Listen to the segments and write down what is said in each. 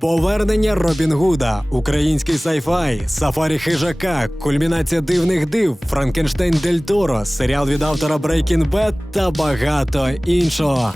Повернення Робін Гуда, український сайфай, сафарі хижака, кульмінація дивних див, Франкенштейн Дель Торо, серіал від автора Breaking Bad та багато іншого.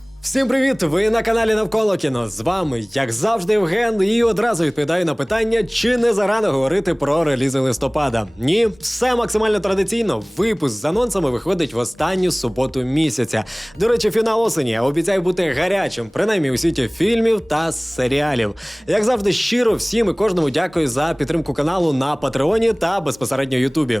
Всім привіт! Ви на каналі Навколо кіно. З вами, як завжди, Євген, і одразу відповідаю на питання, чи не зарано говорити про релізи листопада. Ні, все максимально традиційно. Випуск з анонсами виходить в останню суботу місяця. До речі, фінал осені обіцяє бути гарячим, принаймні у світі фільмів та серіалів. Як завжди, щиро всім і кожному дякую за підтримку каналу на Патреоні та безпосередньо Ютубі.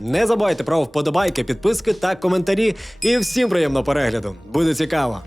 Не забувайте про вподобайки, підписки та коментарі. І всім приємного перегляду. Буде цікаво.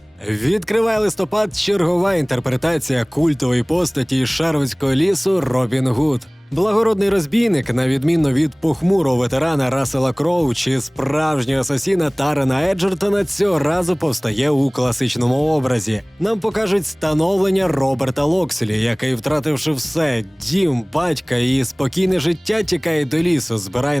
Відкриває листопад чергова інтерпретація культової постаті Шарвицького лісу Робін Гуд. Благородний розбійник, на відміну від похмурого ветерана Рассела Кроу чи справжнього асасіна Тарена Еджертона, цього разу повстає у класичному образі. Нам покажуть становлення Роберта Локселі, який, втративши все, дім, батька і спокійне життя, тікає до лісу, збирає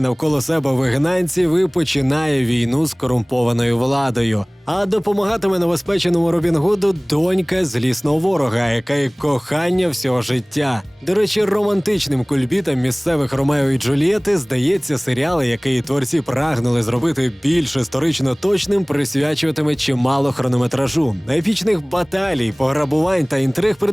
навколо себе вигнанців і починає війну з корумпованою владою. А допомагатиме новоспеченому Робін Гуду донька злісного ворога, яка й кохання всього життя. До речі, романтичним кульбітам місцевих Ромео і Джульєти здається серіал, який творці прагнули зробити більш історично точним, присвячуватиме чимало хронометражу. Епічних баталій, пограбувань та інтриг при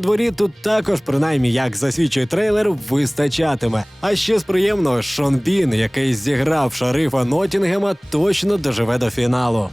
дворі тут також, принаймні, як засвідчує трейлер, вистачатиме. А ще з приємного Шон Бін, який зіграв шарифа Нотінгема, точно доживе до фіналу.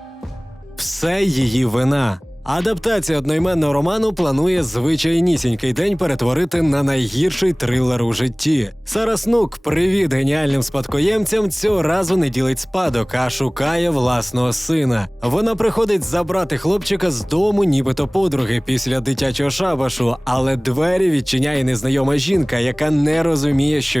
Все її вина. Адаптація одноіменного роману планує звичайнісінький день перетворити на найгірший трилер у житті. Сара Снук, привіт геніальним спадкоємцям, цього разу не ділить спадок, а шукає власного сина. Вона приходить забрати хлопчика з дому, нібито подруги після дитячого шабашу, але двері відчиняє незнайома жінка, яка не розуміє, що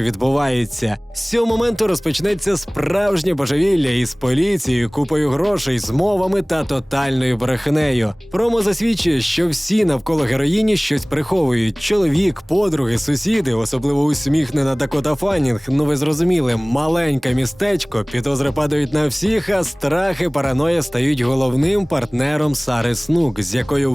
відбувається. З цього моменту розпочнеться справжнє божевілля із поліцією, купою грошей, змовами та тотальною брехнею. Промо засвідчує, що всі навколо героїні щось приховують: чоловік, подруги, сусіди, особливо усміхнена Дакота Фаннінг, ну ви зрозуміли, маленьке містечко, підозри падають на всіх, а страхи параноя стають головним партнером Сари Снук, з якою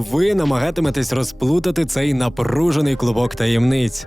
ви намагатиметесь розплутати цей напружений клубок таємниць.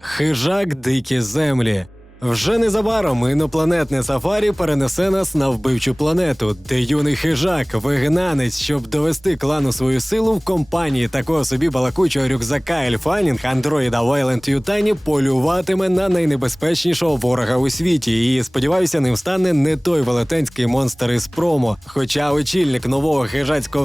Хижак дикі землі. Вже незабаром інопланетне сафарі перенесе нас на вбивчу планету, де юний хижак, вигнанець, щоб довести клану свою силу в компанії такого собі балакучого рюкзака Ельфанінг, андроїда Вайленд Ютані полюватиме на найнебезпечнішого ворога у світі. І сподіваюся, ним стане не той велетенський монстр із промо. Хоча очільник нового хижацького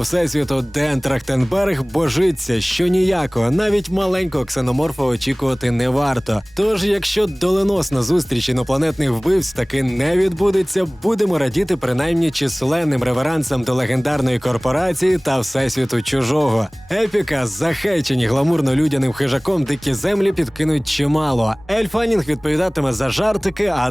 всесвіту Ден Трахтенберг божиться, що ніякого, навіть маленького ксеноморфа очікувати не варто. Тож, якщо доленосна зустріч інопланетних вбивць таки не відбудеться, будемо радіти принаймні численним реверансам до легендарної корпорації та всесвіту чужого. Епіка, захечені гламурно людяним хижаком дикі землі підкинуть чимало. Ель Фаннінг відповідатиме за жартики, а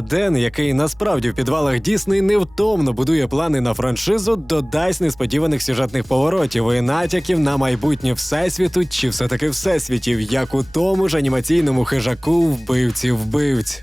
Ден, який насправді в підвалах Дісней невтомно будує плани на франшизу, додасть несподіваних сюжетних поворотів і натяків на майбутнє всесвіту чи все таки всесвітів, як у тому ж анімаційному хижаку вбивці вбивць.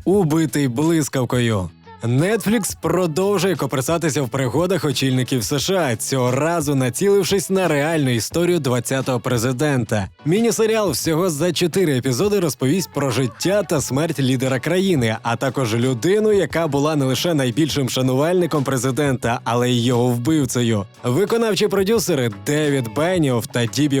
Убитий блискавкою. Netflix продовжує копирсатися в пригодах очільників США, цього разу націлившись на реальну історію 20-го президента. Міні-серіал всього за чотири епізоди розповість про життя та смерть лідера країни, а також людину, яка була не лише найбільшим шанувальником президента, але й його вбивцею. Виконавчі продюсери Девід Беніов та Дібі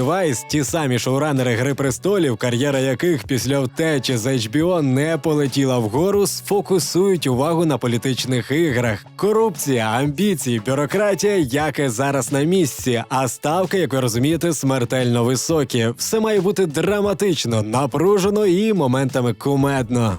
Вайс, ті самі шоуранери Гри престолів, кар'єра яких після втечі з HBO не полетіла вгору, сфокусують увагу на політичних іграх. Корупція, амбіції, бюрократія, яке зараз на місці. А ставки, як ви розумієте, смертельно високі. Все має бути драматично, напружено і моментами кумедно.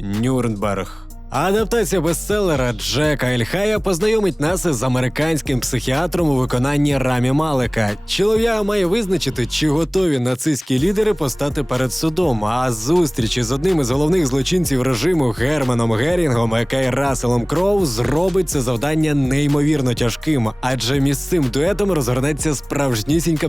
Нюрнберг. Адаптація бестселера Джека Ельхая познайомить нас із американським психіатром у виконанні Рамі Малика. Чолов'яга має визначити, чи готові нацистські лідери постати перед судом. А зустрічі з одним із головних злочинців режиму Германом Герінгом, який Расселом Кроу, зробить це завдання неймовірно тяжким, адже між цим дуетом розгорнеться справжнісінька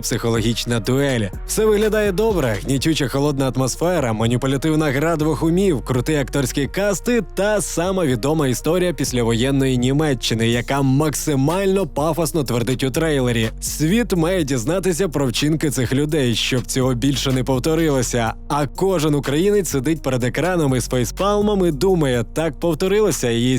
психологічна дуель. Все виглядає добре, гнітюча холодна атмосфера, маніпулятивна гра двох умів, крутий акторський касти та сама відома історія післявоєнної Німеччини, яка максимально пафосно твердить у трейлері. Світ має дізнатися про вчинки цих людей, щоб цього більше не повторилося. А кожен українець сидить перед екраном із фейспалмом і думає, так повторилося, і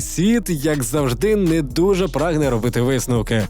світ, як завжди, не дуже прагне робити висновки.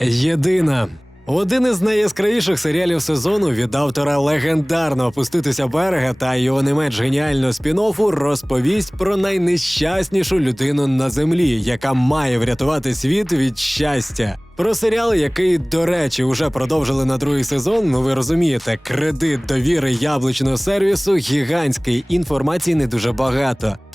Єдина. Один із найяскравіших серіалів сезону від автора легендарного «Опуститися берега та його не менш геніального спін-оффу розповість про найнещаснішу людину на землі, яка має врятувати світ від щастя. Про серіал, який, до речі, уже продовжили на другий сезон. Ну ви розумієте, кредит довіри яблучного сервісу гігантський. Інформації не дуже багато.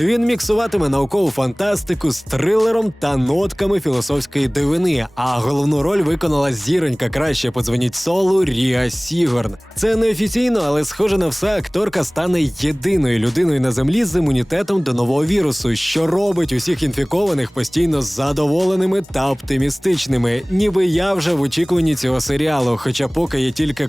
Він міксуватиме наукову фантастику з трилером та нотками філософської дивини. А головну роль виконала зіронька краще подзвоніть солу Ріа Сігорн. Це неофіційно, але схоже на все, акторка стане єдиною людиною на землі з імунітетом до нового вірусу, що робить усіх інфікованих постійно задоволеними та оптимістичними. Ніби я вже в очікуванні цього серіалу, хоча поки є тільки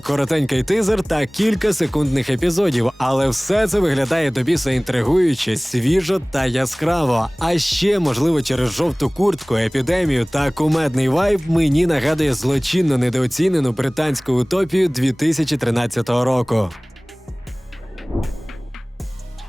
коротенький тизер та кілька секундних епізодів, але все це виглядає до біса інтригуюче, свіжо та яскраво. А ще, можливо, через жовту куртку, епідемію та кумедний вайб мені нагадує злочинно недооцінену британську утопію 2013 року.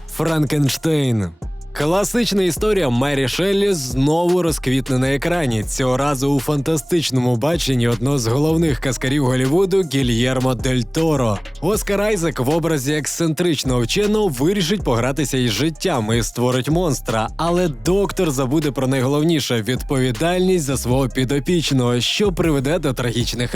Франкенштейн. Класична історія Мері Шеллі знову розквітне на екрані. Цього разу у фантастичному баченні одного з головних каскарів Голівуду Гільєрмо Дель Торо. Оскар Айзек в образі ексцентричного вченого вирішить погратися із життям і створить монстра. Але доктор забуде про найголовніше відповідальність за свого підопічного, що приведе до трагічних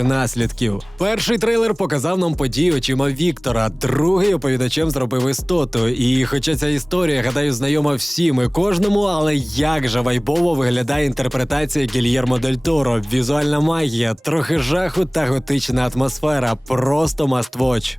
наслідків. Перший трейлер показав нам події очима Віктора, другий оповідачем зробив істоту. І, хоча ця історія, гадаю, знайома всім і кожному, але як же вайбово виглядає інтерпретація Гільєрмо Дель Торо, візуальна магія, трохи жаху та готична атмосфера. Просто watch.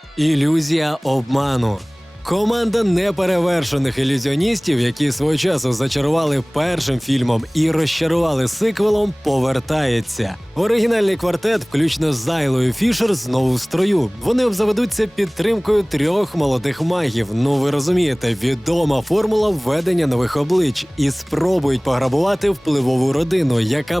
Ілюзія обману. Команда неперевершених ілюзіоністів, які свого часу зачарували першим фільмом і розчарували сиквелом, повертається. Оригінальний квартет, включно з Зайлою Фішер, знову в строю. Вони обзаведуться підтримкою трьох молодих магів. Ну ви розумієте, відома формула введення нових облич і спробують пограбувати впливову родину, яка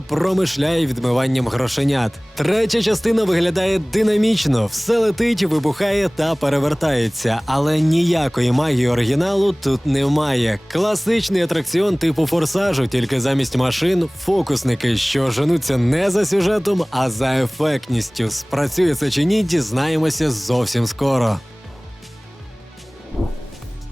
промишляє відмиванням грошенят. Третя частина виглядає динамічно, все летить, вибухає та перевертається, але ніякої магії оригіналу тут немає. Класичний атракціон типу форсажу, тільки замість машин фокусники, що женуться не за сюжетом, а за ефектністю. Спрацює це чи ні, дізнаємося зовсім скоро.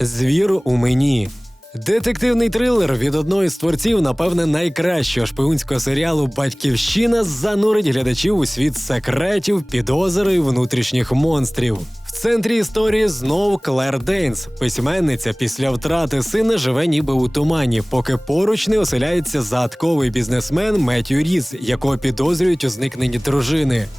Звір у мені. Детективний трилер від одного із творців, напевне, найкращого шпигунського серіалу Батьківщина занурить глядачів у світ секретів, підозри внутрішніх монстрів. В центрі історії знов Клер Дейнс. Письменниця після втрати сина живе ніби у тумані, поки поруч не оселяється загадковий бізнесмен Меттю Різ, якого підозрюють у зникненні дружини.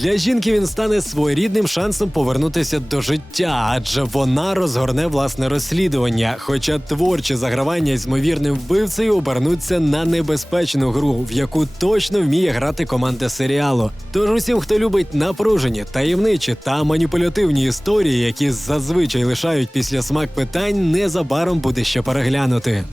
Для жінки він стане своєрідним шансом повернутися до життя, адже вона розгорне власне розслідування. Хоча творчі загравання із ймовірним вбивцею обернуться на небезпечну гру, в яку точно вміє грати команда серіалу. Тож усім, хто любить напружені, таємничі та маніпулятивні історії, які зазвичай лишають після смак питань, незабаром буде що переглянути.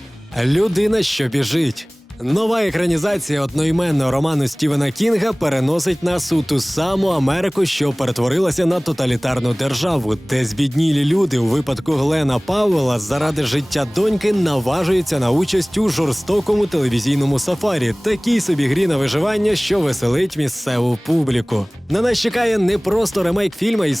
Людина, що біжить. Нова екранізація одноіменного роману Стівена Кінга переносить нас у ту саму Америку, що перетворилася на тоталітарну державу, де збіднілі люди у випадку Глена Пауела заради життя доньки наважуються на участь у жорстокому телевізійному сафарі, такій собі грі на виживання, що веселить місцеву публіку. На нас чекає не просто ремейк фільму із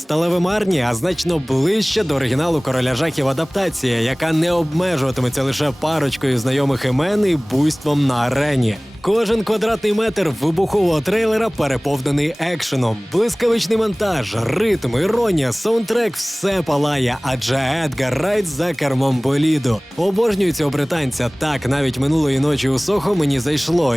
сталевим Арні, а значно ближче до оригіналу короля жахів адаптація, яка не обмежуватиметься лише парочкою знайомих імен і буйством на арені. Кожен квадратний метр вибухового трейлера переповнений екшеном, блискавичний монтаж, ритм, іронія, саундтрек все палає, адже Едгар Райт за кермом боліду. Обожнюю цього британця. Так навіть минулої ночі у Сохо мені зайшло,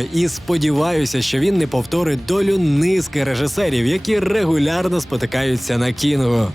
і сподіваюся, що він не повторить долю низки режисерів, які регулярно спотикаються на кінгу.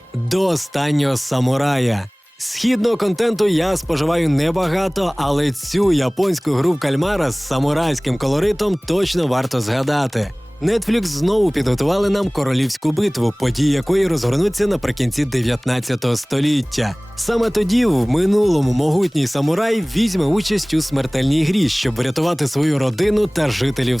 До останнього самурая. Східного контенту я споживаю небагато, але цю японську гру в кальмара з самурайським колоритом точно варто згадати. Netflix знову підготували нам королівську битву, події якої розгорнуться наприкінці 19 століття. Саме тоді, в минулому могутній самурай візьме участь у смертельній грі, щоб врятувати свою родину та жителів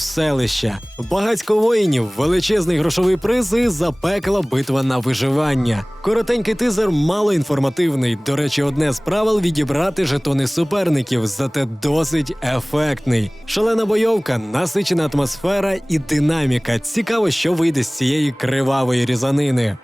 селища. Багацько воїнів, величезний грошовий приз і запекла битва на виживання. Коротенький тизер мало інформативний. До речі, одне з правил відібрати жетони суперників, зате досить ефектний. Шалена бойовка, насичена атмосфера і динаміка. Цікаво, що вийде з цієї кривавої різанини.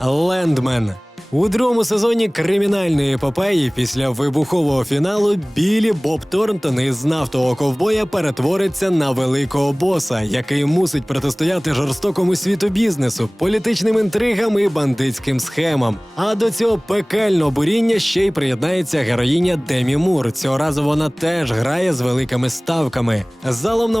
Лендмен. У другому сезоні кримінальної епопеї після вибухового фіналу Білі Боб Торнтон із нафтового ковбоя перетвориться на великого боса, який мусить протистояти жорстокому світу бізнесу, політичним інтригам і бандитським схемам. А до цього пекельного буріння ще й приєднається героїня Демі Мур. Цього разу вона теж грає з великими ставками. Залом на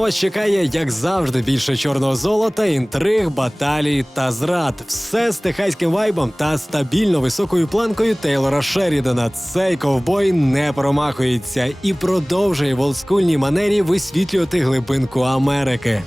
вас чекає, як завжди, більше чорного золота, інтриг, баталій та зрад. Все з техаським вайбом та стабільно високою планкою Тейлора Шерідана. Цей ковбой не промахується і продовжує в олдскульній манері висвітлювати глибинку Америки.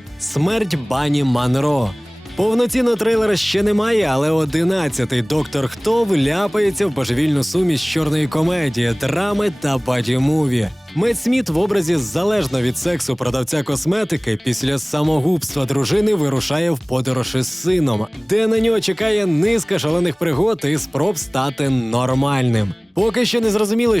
Смерть Бані Манро. Повноцінного трейлера ще немає, але одинадцятий доктор Хто вляпається в божевільну суміш чорної комедії, драми та баді-муві. Мед Сміт в образі залежно від сексу продавця косметики після самогубства дружини вирушає в подорож із сином, де на нього чекає низка шалених пригод і спроб стати нормальним. Поки що не зрозуміло,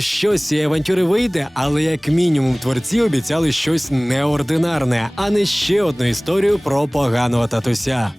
що з цієї авантюри вийде, але як мінімум творці обіцяли щось неординарне, а не ще одну історію про поганого татуся.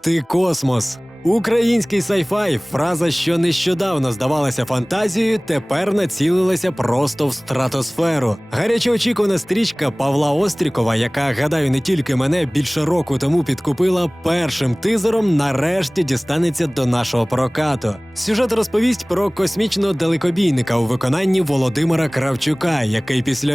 Ти космос. Український сайфай, фраза, що нещодавно здавалася фантазією, тепер націлилася просто в стратосферу. Гаряче очікувана стрічка Павла Острікова, яка гадаю не тільки мене більше року тому підкупила першим тизером, нарешті дістанеться до нашого прокату. Сюжет розповість про космічного далекобійника у виконанні Володимира Кравчука, який після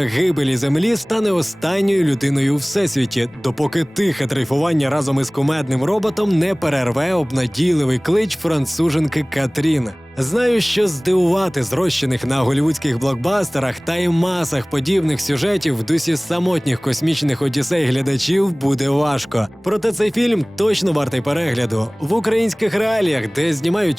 гибелі землі стане останньою людиною у всесвіті, допоки тихе дрейфування разом із кумедним роботом не перерве обнадійливий клич француженки Катрін. Знаю, що здивувати зрощених на голівудських блокбастерах та й масах подібних сюжетів в дусі самотніх космічних одіссей глядачів буде важко. Проте цей фільм точно вартий перегляду в українських реаліях, де знімають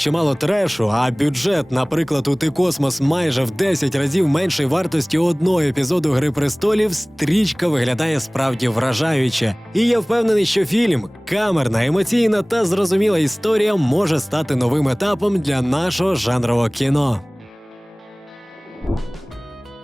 чимало трешу, а бюджет, наприклад, у «Ти космос майже в 10 разів менший вартості одного епізоду Гри престолів. Стрічка виглядає справді вражаюче. І я впевнений, що фільм камерна, емоційна та зрозуміла історія може стати новим етапом для нашого жанрового кіно.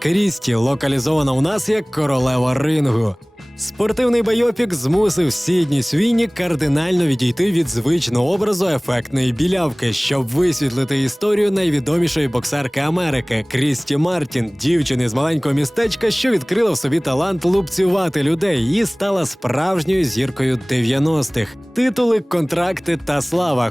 Крісті локалізована у нас як королева рингу. Спортивний байопік змусив Сідні Свіні кардинально відійти від звичного образу ефектної білявки, щоб висвітлити історію найвідомішої боксерки Америки Крісті Мартін, дівчини з маленького містечка, що відкрила в собі талант лупцювати людей і стала справжньою зіркою 90-х. Титули, контракти та слава.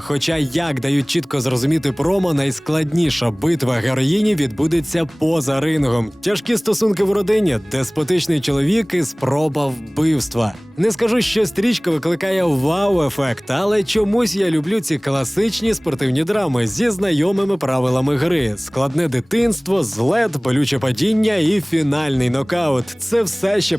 Хоча, як дають чітко зрозуміти промо, найскладніша битва героїні відбудеться поза рингом. Тяжкі стосунки в родині, деспотичний чоловік і спроба вбивства. Не скажу, що стрічка викликає вау-ефект, але чомусь я люблю ці класичні спортивні драми зі знайомими правилами гри: складне дитинство, злет, болюче падіння і фінальний нокаут. Це все ще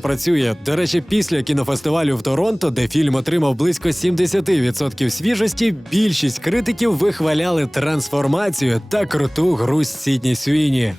працює. До речі, після кінофестивалю в Торонто, де фільм отримав близько 70% свіжості, більшість критиків вихваляли трансформацію та круту гру з Сідні Свіні.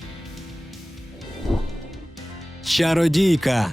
Чародійка.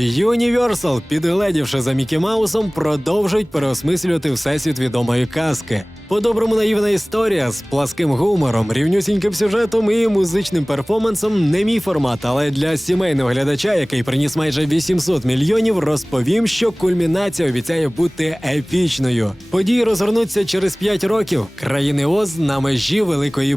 Universal, підгледівши за Мікі Маусом, продовжують переосмислювати всесвіт відомої казки. По-доброму наївна історія з пласким гумором, рівнюсіньким сюжетом і музичним перформансом не мій формат, але для сімейного глядача, який приніс майже 800 мільйонів, розповім, що кульмінація обіцяє бути епічною. Події розгорнуться через 5 років. Країни Оз на межі великої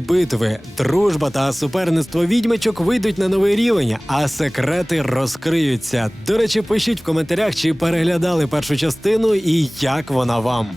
битви. Дружба та суперництво відьмачок вийдуть на новий рівень, а секрети розкриються. До речі, пишіть в коментарях, чи переглядали першу частину і як вона вам.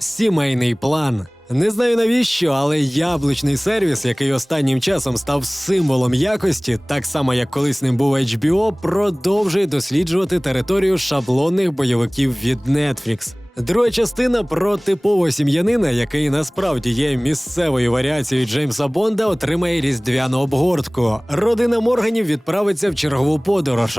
Сімейний план. Не знаю навіщо, але яблучний сервіс, який останнім часом став символом якості, так само як колись ним був HBO, продовжує досліджувати територію шаблонних бойовиків від Netflix. Друга частина про типового сім'янина, який насправді є місцевою варіацією Джеймса Бонда, отримає різдвяну обгортку. Родина Морганів відправиться в чергову подорож,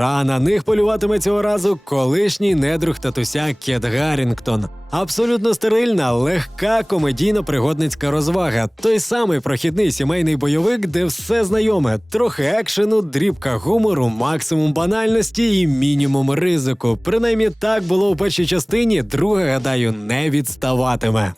а на них полюватиме цього разу колишній недруг татуся Кет Гаррінгтон. Абсолютно стерильна, легка комедійно-пригодницька розвага. Той самий прохідний сімейний бойовик, де все знайоме: трохи екшену, дрібка гумору, максимум банальності і мінімум ризику. Принаймні так було у першій частині. Друга, гадаю, не відставатиме.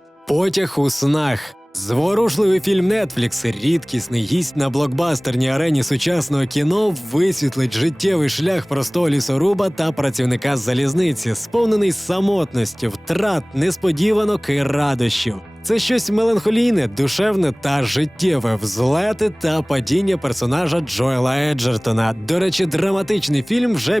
Потяг у снах. Зворушливий фільм Netflix, рідкісний гість на блокбастерній арені сучасного кіно, висвітлить життєвий шлях простого лісоруба та працівника залізниці, сповнений самотності, втрат, несподіванок і радощів. Це щось меланхолійне, душевне та життєве, взлети та падіння персонажа Джоела Еджертона. До речі, драматичний фільм вже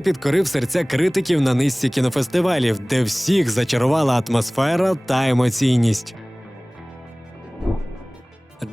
підкорив серця критиків на низці кінофестивалів, де всіх зачарувала атмосфера та емоційність.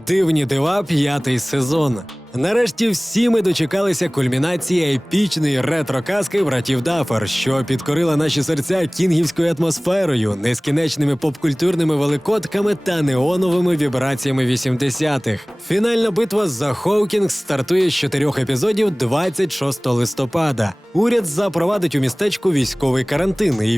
Дивні дива п'ятий сезон. Нарешті всі ми дочекалися кульмінації епічної ретро-казки братів Дафер, що підкорила наші серця кінгівською атмосферою, нескінченними попкультурними великодками та неоновими вібраціями 80-х. Фінальна битва за Хоукінг стартує з чотирьох епізодів 26 листопада. Уряд запровадить у містечку військовий карантин і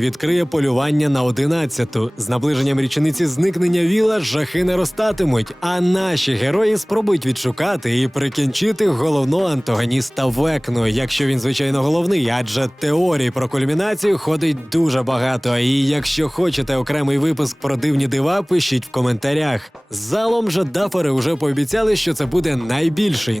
відкриє полювання на 11-ту. З наближенням річниці зникнення віла жахи наростатимуть, а наші герої спробують відшукати і прикінчити головного антагоніста Векну, якщо він звичайно головний, адже теорій про кульмінацію ходить дуже багато. І якщо хочете окремий випуск про дивні дива, пишіть в коментарях. Залом же дафери вже пообіцяли, що це буде найбільший,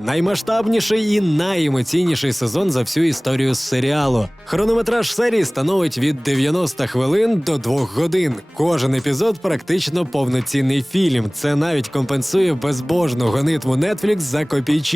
наймасштабніший і найемоційніший сезон за всю історію серіалу. Хронометраж серії становить від 90 хвилин до 2 годин. Кожен епізод практично повноцінний фільм. Це навіть компенсує безбожну гонитву Netflix за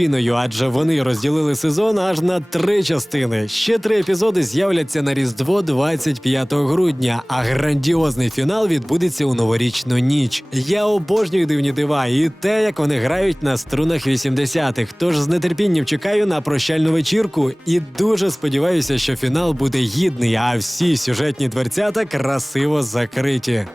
копійчиною, адже вони розділили сезон аж на три частини. Ще три епізоди з'являться на Різдво 25 грудня, а грандіозний фінал відбудеться у новорічну ніч. Я обожнюю дивні дива і те, як вони грають на струнах 80-х. Тож з нетерпінням чекаю на прощальну вечірку і дуже сподіваюся, що фінал буде гідний, а всі сюжетні дверцята красиво закриті.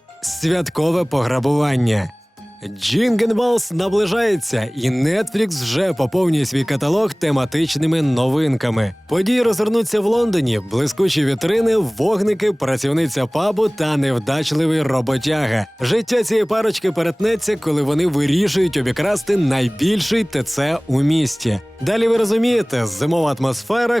Святкове пограбування. Джінгенбалс наближається, і Netflix вже поповнює свій каталог тематичними новинками. Події розгорнуться в Лондоні, блискучі вітрини, вогники, працівниця пабу та невдачливий роботяга. Життя цієї парочки перетнеться, коли вони вирішують обікрасти найбільший ТЦ у місті. Далі ви розумієте, зимова атмосфера,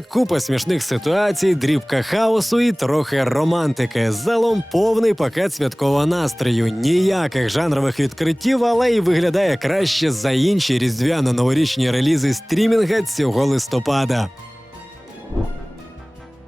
купа смішних ситуацій, дрібка хаосу і трохи романтики. Залом повний пакет святкового настрою. Ніяких жанрових відкриттів, але й виглядає краще за інші різдвяно-новорічні релізи стрімінга цього листопада.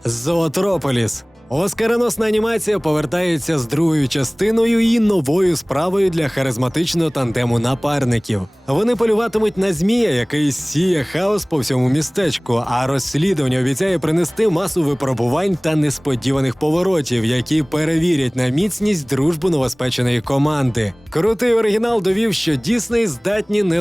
Зоотрополіс. Оскароносна анімація повертається з другою частиною і новою справою для харизматичного тандему напарників. Вони полюватимуть на змія, який сіє хаос по всьому містечку, а розслідування обіцяє принести масу випробувань та несподіваних поворотів, які перевірять на міцність дружбу новоспеченої команди. Крутий оригінал довів, що Дісней здатні не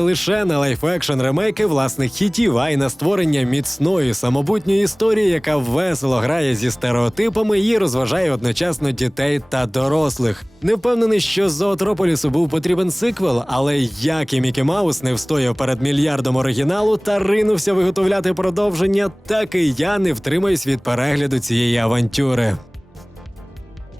лише на лайф-екшн ремейки власних хітів, а й на створення міцної самобутньої історії, яка весело грає зі стереотипами і розважає одночасно дітей та дорослих. Не впевнений, що зоотрополісу був потрібен сиквел, але як і Мікі Маус не встояв перед мільярдом оригіналу та ринувся виготовляти продовження, так і я не втримаюсь від перегляду цієї авантюри.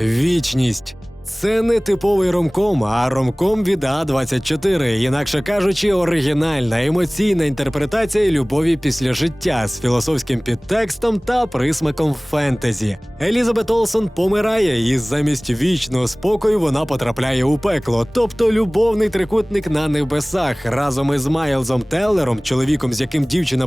Вічність. Це не типовий ромком, а ромком від А24, інакше кажучи, оригінальна емоційна інтерпретація любові після життя з філософським підтекстом та присмаком фентезі. Елізабет Олсон помирає, і замість вічного спокою вона потрапляє у пекло, тобто любовний трикутник на небесах разом із Майлзом Теллером, чоловіком, з яким дівчина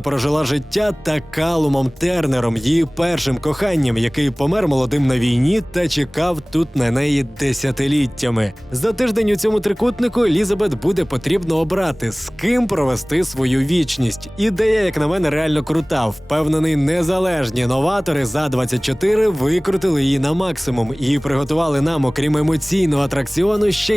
прожила життя, та Калумом Тернером, її першим коханням, який помер молодим на війні та чекав тут на неї десятиліттями. За тиждень у цьому трикутнику Елізабет буде потрібно обрати, з ким провести свою вічність. Ідея, як на мене, реально крута. Впевнений, незалежні новатори за 24 викрутили її на максимум і приготували нам, окрім емоційного атракціону, ще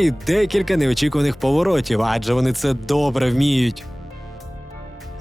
й декілька неочікуваних поворотів, адже вони це добре вміють.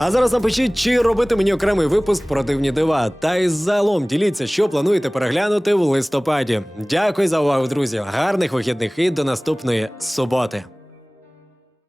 А зараз напишіть, чи робити мені окремий випуск про дивні дива. Та й загалом діліться, що плануєте переглянути в листопаді. Дякую за увагу, друзі. Гарних вихідних і до наступної суботи.